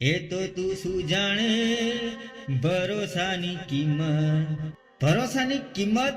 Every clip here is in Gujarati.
એ તો તું શું જાણે? ભરોસાની કિંમત. ભરોસાની કિંમત?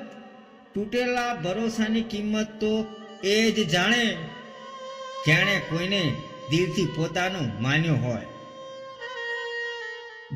તૂટેલા ભરોસાની કિંમત તો એ જ જાણે. જેણે કોઈને દિલથી પોતાનો માન્યો હોય.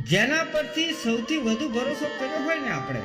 જેના પરથી સૌથી વધુ ભરોસો કર્યો હોય ને આપણે?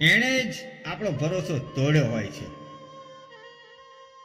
એણે જ આપણો ભરોસો તોડ્યો હોય છે.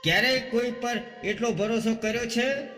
ક્યારેય કોઈ પર એટલો ભરોસો કર્યો છે?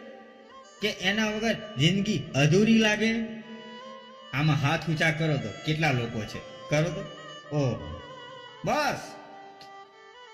કે એના વગર જિંદગી અધૂરી લાગે આમાં હાથ ઊંચા કરો તો કેટલા લોકો છે? કરો તો? ઓ બસ.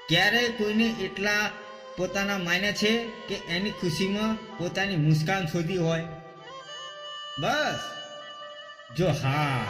ક્યારેય કોઈને એટલા પોતાના માને છે કે એની ખુશીમાં પોતાની મુસ્કાન શોધી હોય? બસ. જો હા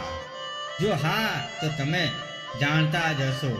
જો હા, તો તમે જાણતા જ હશો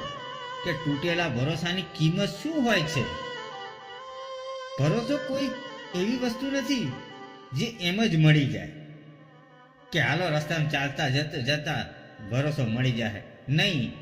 કે તૂટેલા ભરોસાની કિંમત શું હોય છે? ભરોસો કોઈ એવી વસ્તુ નથી જે એમ જ મળી જાય. કે હાલો રસ્તામાં ચાલતા જતા જતા ભરોસો મળી જાય નહીં.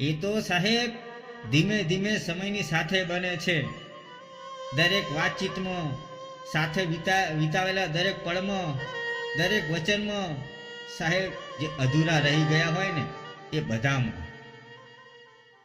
એ તો સાહેબ ધીમે ધીમે સમયની સાથે બને છે. દરેક વાતચીતમાં, સાથે વિતા, વિતાવેલા દરેક પળમાં, દરેક વચનમાં સાહેબ જે અધૂરા રહી ગયા હોય ને, એ બધામાં.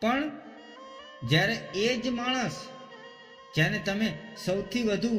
પણ જ્યારે એ જ માણસ જેને તમે સૌથી વધુ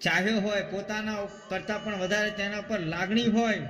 ચાહ્યો હોય, પોતાના કરતાં પણ વધારે તેના પર લાગણી હોય,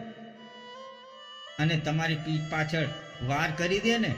અને તમારી પીઠ પાછળ વાર કરી દે ને,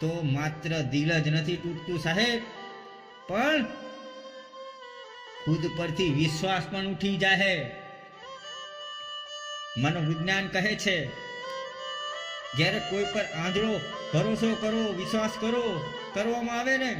તો માત્ર દિલ જ નથી તૂટતું સાહેબ. પણ ખુદ પરથી વિશ્વાસ પણ ઉઠી જાય મનોવિજ્ઞાન કહે છે, જ્યારે કોઈ પર આંધળો ભરોસો કરો, વિશ્વાસ કરો, કરવામાં આવે ને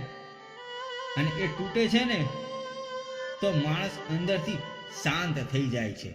અને એ તૂટે છે ને, તો માણસ અંદરથી શાંત થઈ જાય છે.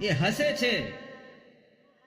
એ હસે છે,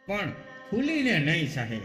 પણ ખુલીને નહીં સાહેબ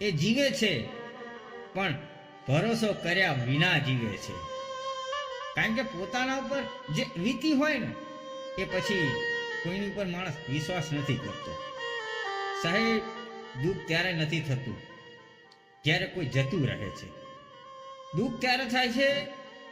એ જીવે છે, પણ ભરોસો કર્યા વિના જીવે છે. કારણ કે પોતાના ઉપર જે વીતી હોય ને, એ પછી કોઈની ઉપર માણસ વિશ્વાસ નથી કરતો. સાહેબ દુઃખ ત્યારે નથી થતું, જ્યારે કોઈ જતું રહે છે. દુઃખ ત્યારે થાય છે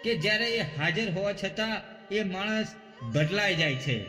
કે જ્યારે એ હાજર હોવા છતાં એ માણસ બદલાઈ જાય છે.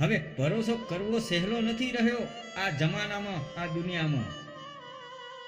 હવે ભરોસો કરવો સહેલો નથી રહ્યો આ જમાનામાં, આ દુનિયામાં.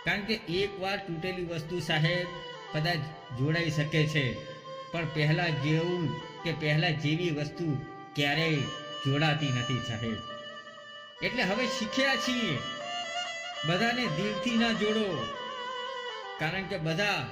કારણ કે એકવાર તૂટેલી વસ્તુ સાહેબ કદાચ જોડાઈ શકે છે, પણ પહેલા જેવું કે પહેલા જેવી વસ્તુ ક્યારેય જોડાતી નથી સાહેબ. એટલે હવે શીખ્યા છીએ. બધાને દિલથી ના જોડો. કારણ કે બધા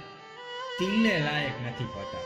તિલને લાયક નથી હોતા.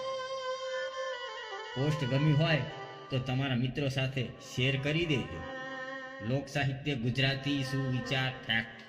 પોસ્ટ ગમી હોય તો તમારા મિત્રો સાથે શેર કરી દેજો. લોક સાહિત્ય ગુજરાતી સુવિચાર ફેક્ટ